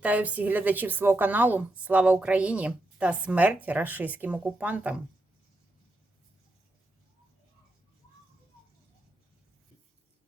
Вітаю всіх глядачів свого каналу. Слава Україні та смерть рашистським окупантам.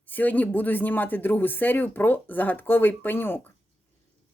Сьогодні буду знімати другу серію про загадковий пеньок.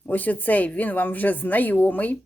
Ось оцей він вам вже знайомий.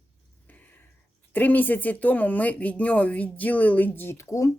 Три місяці тому ми від нього відділили дітку.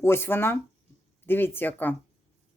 Ось вона. Дивіться, яка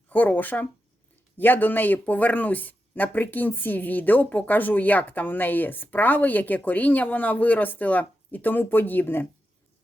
хороша. Я до неї повернусь наприкінці відео, покажу, як там в неї справи, яке коріння вона виростила і тому подібне.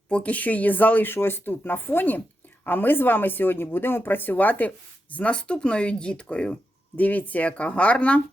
Поки що її залишу ось тут на фоні. А ми з вами сьогодні будемо працювати з наступною діткою. Дивіться, яка гарна,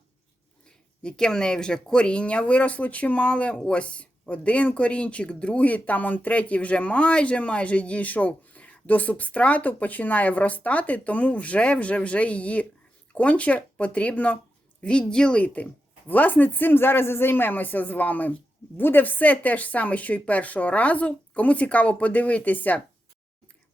яке в неї вже коріння виросло чимале. Ось один корінчик, другий, там он третій вже майже майже дійшов до субстрату, починає вростати, тому вже вже вже її конче потрібно відділити. Власне, цим зараз і займемося з вами. Буде все те ж саме, що й першого разу. Кому цікаво подивитися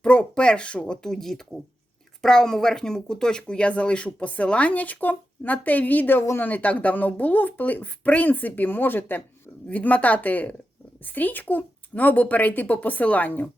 про першу оту дітку. В правому верхньому куточку я залишу посиланнячко на те відео, воно не так давно було. В принципі, можете відмотати стрічку, ну або перейти по посиланню.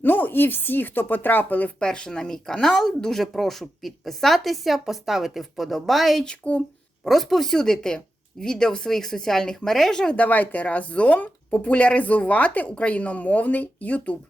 Ну і всі, хто потрапили вперше на мій канал, дуже прошу підписатися, поставити вподобаєчку, розповсюдити відео в своїх соціальних мережах. Давайте разом популяризувати україномовний YouTube.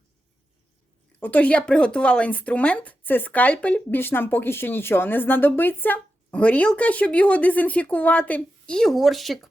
Отож, я приготувала інструмент, це скальпель, більш нам поки що нічого не знадобиться. Горілка, щоб його дезінфікувати, і горщик.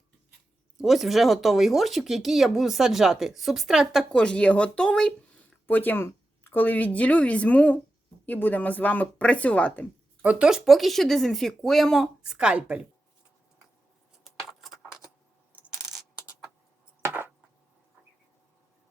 Ось вже готовий горщик, який я буду саджати. Субстрат також є готовий. Потім, коли відділю, візьму і будемо з вами працювати. Отож, поки що дезінфікуємо скальпель.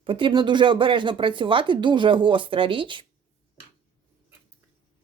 Потрібно дуже обережно працювати, дуже гостра річ.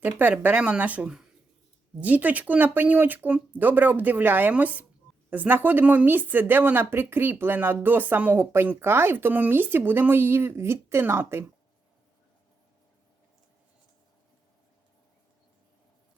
Тепер беремо нашу діточку на пеньочку, добре обдивляємось. Знаходимо місце, де вона прикріплена до самого пенька, і в тому місці будемо її відтинати.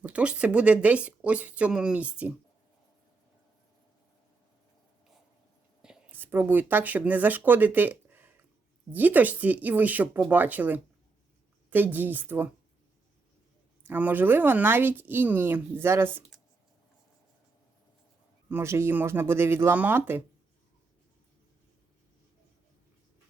Отож, це буде десь ось в цьому місці. Спробую так, щоб не зашкодити діточці, і ви щоб побачили те дійство. А можливо, навіть і ні. Зараз, може, її можна буде відламати.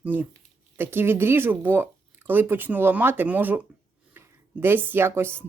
Ні. Такі відріжу, бо коли почну ламати, можу десь якось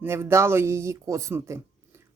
невдало її коснути.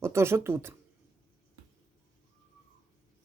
Отож, отут.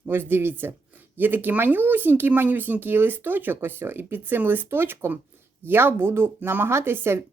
Ось дивіться. Є такий манюсінький манюсінький листочок, ось, і під цим листочком я буду намагатися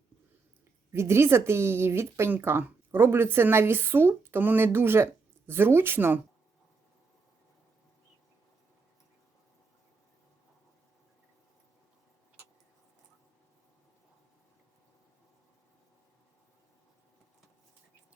відрізати її від пенька. Роблю це на вісу, тому не дуже зручно.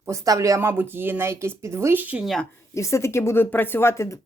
Поставлю я, мабуть, її на якесь підвищення, і все-таки буду працювати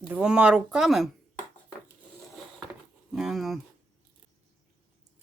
двома руками. Ну.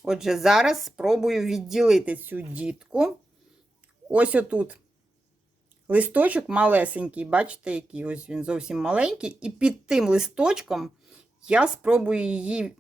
Отже, зараз спробую відділити цю дітку. Ось отут листочок малесенький, бачите, який ось він зовсім маленький. І під тим листочком я спробую її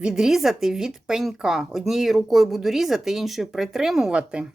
відрізати від пенька. Однією рукою буду різати, іншою притримувати.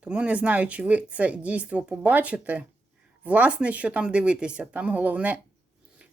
Тому не знаю, чи ви це дійство побачите. Власне, що там дивитися. Там головне,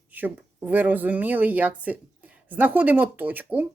щоб ви розуміли, як це. Знаходимо точку,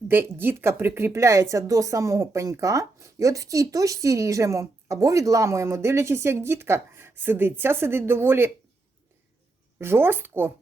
де дітка прикріпляється до самого пенька. І от в тій точці ріжемо або відламуємо, дивлячись, як дітка сидить. Ця сидить доволі жорстко,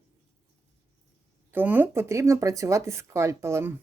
тому потрібно працювати скальпелем.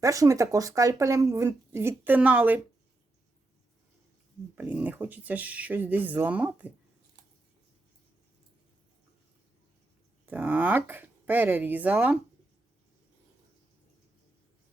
Першу ми також скальпелем відтинали. Блін, не хочеться щось десь зламати. Так, перерізала.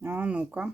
А ну-ка.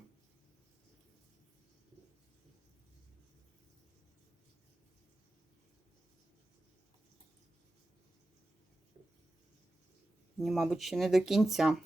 Ні, мабуть, ще не до кінця.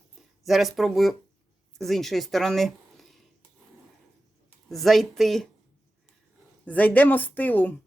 Зараз спробую з іншої сторони зайти. Зайдемо з тилу.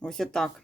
Ось отак.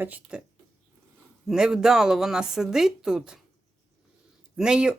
Бачите, невдало вона сидить тут. В неї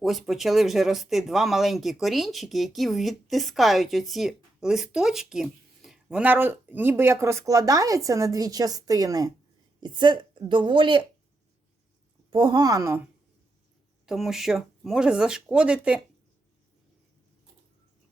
ось почали вже рости два маленькі корінчики, які відтискають оці листочки. Вона ніби як розкладається на дві частини. І це доволі погано, тому що може зашкодити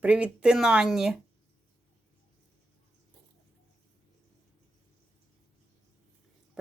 при відтинанні.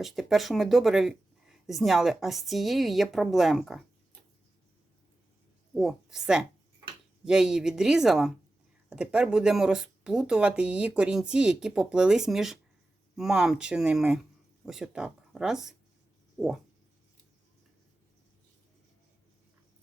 Бачите, першу ми добре зняли, а з цією є проблемка. О, все. Я її відрізала, а тепер будемо розплутувати її корінці, які поплелись між мамчиними. Ось отак. Раз. О.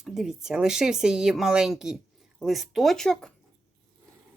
Дивіться, лишився її маленький листочок.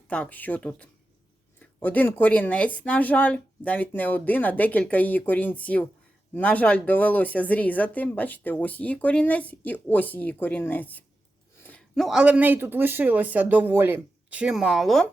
Так, що тут? Один корінець, на жаль, навіть не один, а декілька її корінців, на жаль, довелося зрізати. Бачите, ось її корінець і ось її корінець. Ну, але в неї тут лишилося доволі чимало.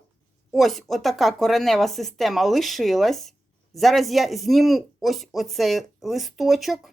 Ось отака коренева система лишилась. Зараз я зніму ось оцей листочок.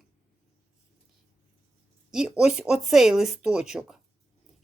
І ось оцей листочок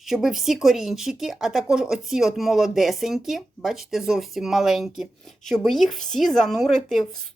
щоб всі корінчики, а також оці от молодесенькі, бачите, зовсім маленькі, щоб їх всі занурити в,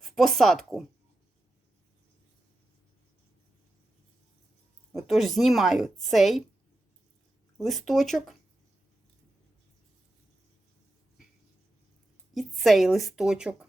в посадку. Отож, знімаю цей листочок і цей листочок.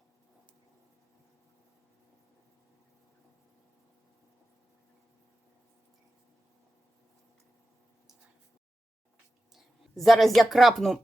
Зараз я крапну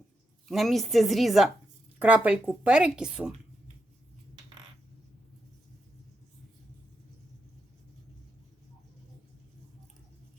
на місце зріза крапельку перекису.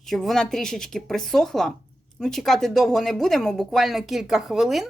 Щоб вона трішечки присохла. Ну, чекати довго не будемо, буквально кілька хвилин.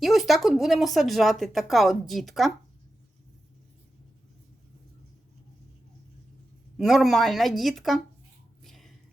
І ось так от будемо саджати. Така от дітка. Нормальна дітка.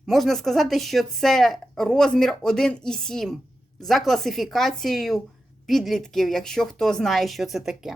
Можна сказати, що це розмір 1,7 за класифікацією підлітків, якщо хто знає, що це таке.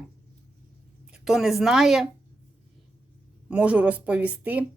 Хто не знає, можу розповісти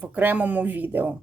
в окремому відео.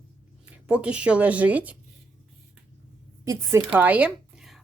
Поки що лежить, підсихає,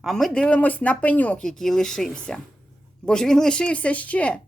а ми дивимось на пеньок, який лишився. Бо ж він лишився ще.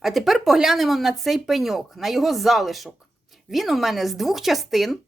А тепер поглянемо на цей пеньок, на його залишок. Він у мене з двох частин.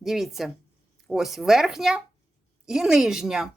Дивіться, ось верхня і нижня.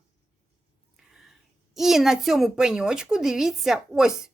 І на цьому пеньочку, дивіться, ось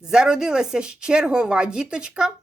зародилася чергова діточка.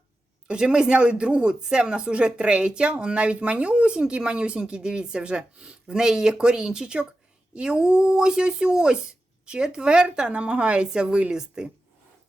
Вже ми зняли другу, це в нас уже третя. Он навіть манюсінький, манюсінький, дивіться, вже в неї є корінчичок. І ось ось ось. Четверта намагається вилізти.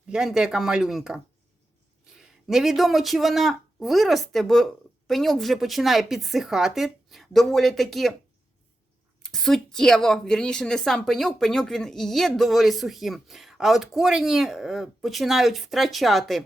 Гляньте, яка малюнька. Невідомо, чи вона виросте, бо пеньок вже починає підсихати. Доволі таки суттєво, вірніше, не сам пеньок, пеньок він і є доволі сухим. А от корені е, починають втрачати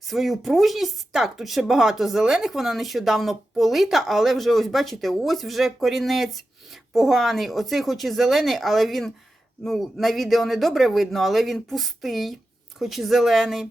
свою пружність. Так, тут ще багато зелених, вона нещодавно полита, але вже ось, бачите, ось вже корінець поганий. Оцей хоч і зелений, але він ну, на відео не добре видно, але він пустий, хоч і зелений.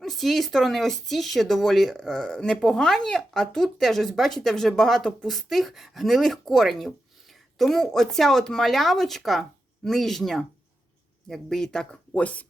Ну, З цієї сторони, ось ці ще доволі е, непогані, а тут теж, ось бачите, вже багато пустих гнилих коренів. Тому оця от малявочка нижня, якби її так, ось.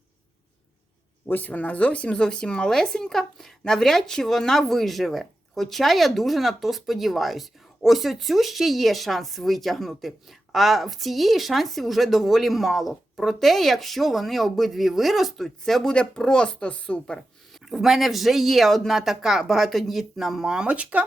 Ось вона зовсім зовсім малесенька. Навряд чи вона виживе. Хоча я дуже на то сподіваюсь. Ось оцю ще є шанс витягнути. а в цієї шансів вже доволі мало. Проте, якщо вони обидві виростуть, це буде просто супер. В мене вже є одна така багатодітна мамочка,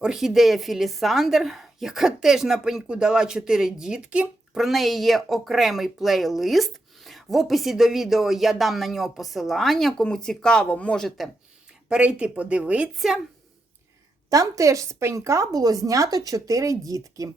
орхідея Філісандр, яка теж на пеньку дала 4 дітки. Про неї є окремий плейлист. В описі до відео я дам на нього посилання. Кому цікаво, можете перейти подивитися. Там теж з пенька було знято 4 дітки.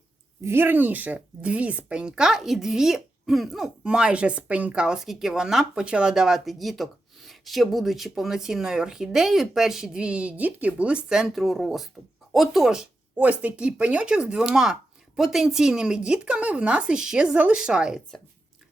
Вірніше, дві з пенька і дві, ну, майже з пенька, оскільки вона почала давати діток, ще будучи повноцінною орхідеєю, перші дві її дітки були з центру росту. Отож, ось такий пеньочок з двома потенційними дітками в нас іще залишається.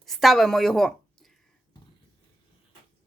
Ставимо його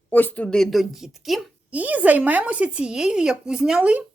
ось туди до дітки і займемося цією, яку зняли.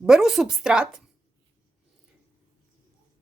Беру субстрат.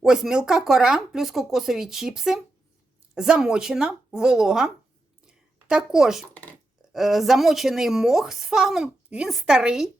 Ось мілка кора, плюс кокосові чіпси, замочена, волога. Також замочений мох з фагном, він старий.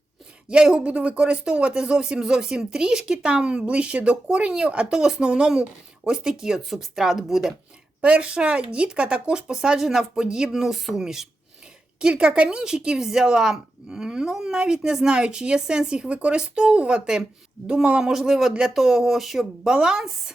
Я його буду використовувати зовсім зовсім трішки, там ближче до коренів, а то в основному ось такий от субстрат буде. Перша дітка також посаджена в подібну суміш. Кілька камінчиків взяла. Ну, навіть не знаю, чи є сенс їх використовувати. Думала, можливо, для того, щоб баланс,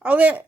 але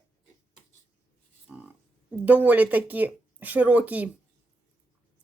доволі таки широкий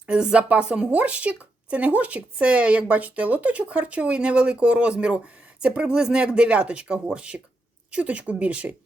з запасом горщик. Це не горщик, це, як бачите, лоточок харчовий невеликого розміру. Це приблизно як дев'яточка горщик. Чуточку більший.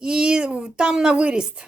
І там на виріст.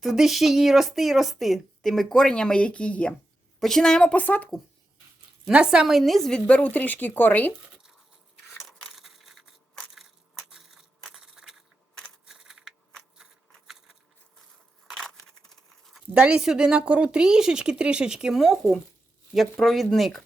Туди ще їй рости і рости тими коренями, які є. Починаємо посадку. На самий низ відберу трішки кори. Далі сюди на кору трішечки-трішечки моху, як провідник.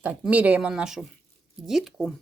Так, міряємо нашу дітку.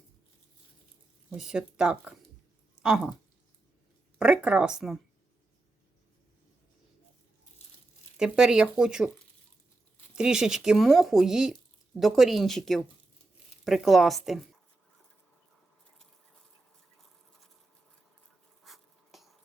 Ось отак. Ага. Прекрасно. Тепер я хочу трішечки моху їй до корінчиків прикласти.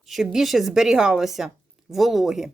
Щоб більше зберігалося вологи.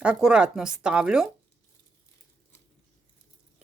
Акуратно ставлю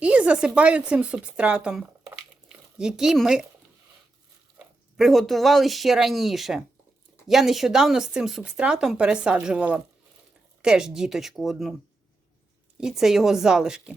і засипаю цим субстратом який ми приготували ще раніше. Я нещодавно з цим субстратом пересаджувала теж діточку одну. І це його залишки.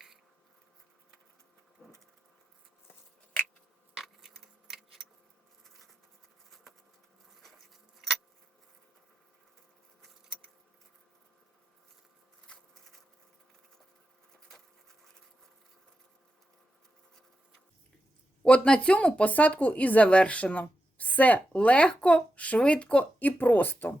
От на цьому посадку і завершено. Все легко, швидко і просто.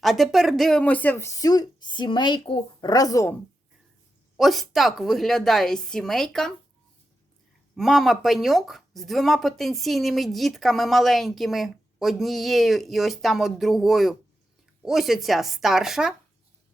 А тепер дивимося всю сімейку разом. Ось так виглядає сімейка. Мама пеньок з двома потенційними дітками маленькими, однією і ось там от другою. Ось оця старша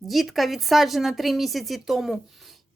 дітка відсаджена 3 місяці тому.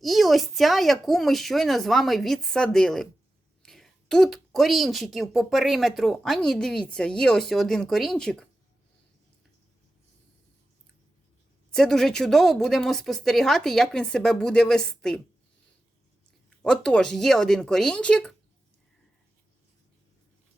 І ось ця, яку ми щойно з вами відсадили. Тут корінчиків по периметру, а ні, дивіться, є ось один корінчик. Це дуже чудово, будемо спостерігати, як він себе буде вести. Отож, є один корінчик.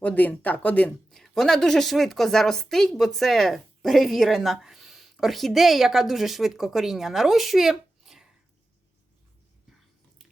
Один, так, один. Вона дуже швидко заростить, бо це перевірена орхідея, яка дуже швидко коріння нарощує.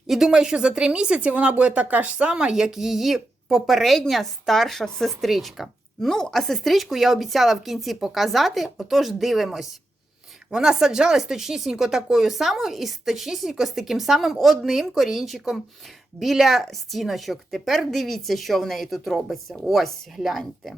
І думаю, що за три місяці вона буде така ж сама, як її попередня старша сестричка. Ну, а сестричку я обіцяла в кінці показати, отож дивимось. Вона саджалась точнісінько такою самою і точнісінько з таким самим одним корінчиком біля стіночок. Тепер дивіться, що в неї тут робиться. Ось, гляньте.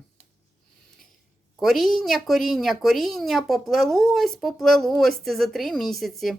Коріння, коріння, коріння, поплелось, поплелось. Це за три місяці.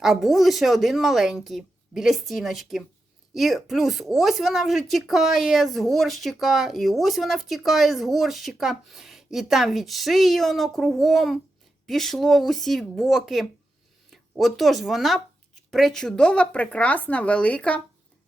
А був лише один маленький біля стіночки. І плюс ось вона вже тікає з горщика, і ось вона втікає з горщика, і там від шиї воно кругом пішло в усі боки. Отож, вона пречудова, прекрасна, велика,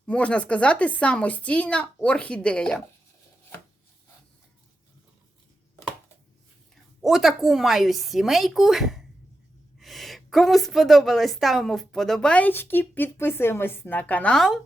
можна сказати, самостійна орхідея. Отаку маю сімейку. Кому сподобалось, ставимо вподобаєчки, підписуємось на канал,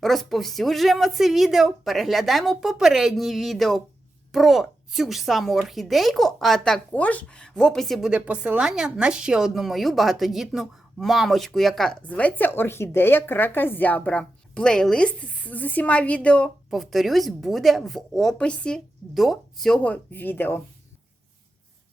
розповсюджуємо це відео, переглядаємо попередні відео про цю ж саму орхідейку, а також в описі буде посилання на ще одну мою багатодітну мамочку, яка зветься Орхідея Кракозябра. Плейлист з усіма відео, повторюсь, буде в описі до цього відео.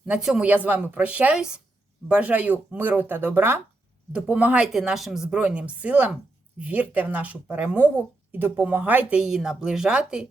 На цьому я з вами прощаюсь. Бажаю миру та добра. Допомагайте нашим Збройним силам, вірте в нашу перемогу і допомагайте її наближати,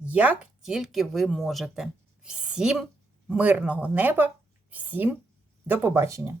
як тільки ви можете. Всім мирного неба, всім до побачення!